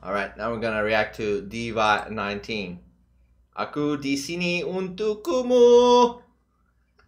Alright, now we're gonna react to Dewa 19. Aku di sini untukmu.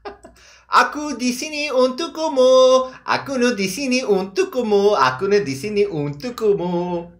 Aku di sini untukmu. Aku nu di sini untukmu. Aku nu di sini untukmu.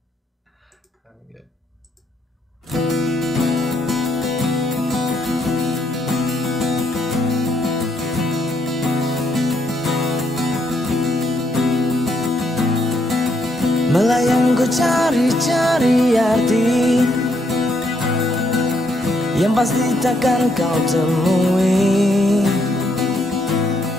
ku cari-cari arti Yang pasti takkan kau temui.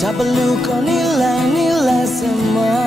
Tak perlu kau nilai-nilai semua.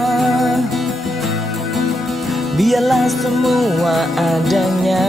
Biarlah semua adanya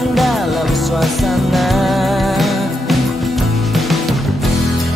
Dalam suasana.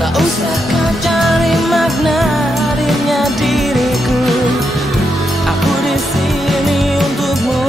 Tak usah kau cari makna hadirnya diriku. Aku di sini untukmu.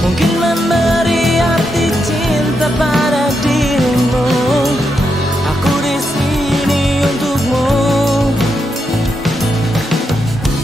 Mungkin memberi arti cinta pada dirimu. Aku di sini untukmu.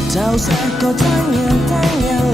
Tak usah kau tanya-tanya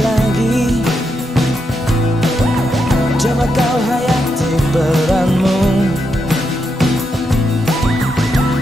peranmu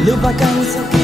Lupakan sekilas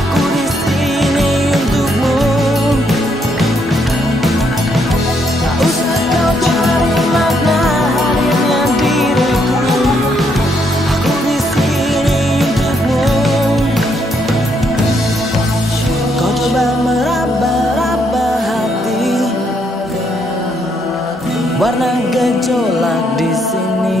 Warna gejolak di sini.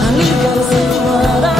Alihkan semua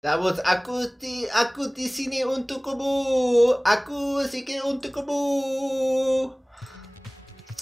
Was aku di aku di sini untukmu. Aku sikit untukmu.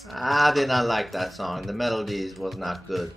I ah, did not like that song. The melodies was not good.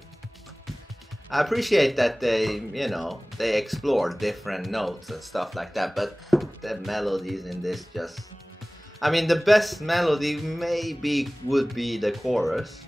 I appreciate that they, you know, they explore different notes and stuff like that, but the melodies in this just I mean the best melody maybe would be the chorus,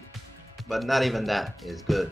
but not even that is good.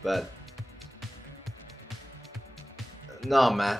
But no man.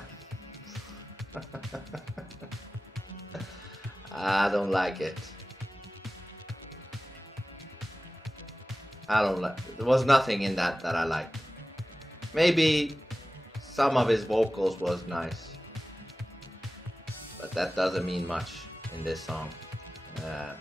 I don't like it. I don't like there was nothing in that that I liked. Maybe some of his vocals was nice. But that doesn't mean much in this song. Uh,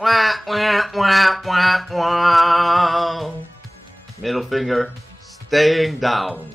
wah, wah, wah, wah, wah. Middle finger staying down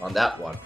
on that one.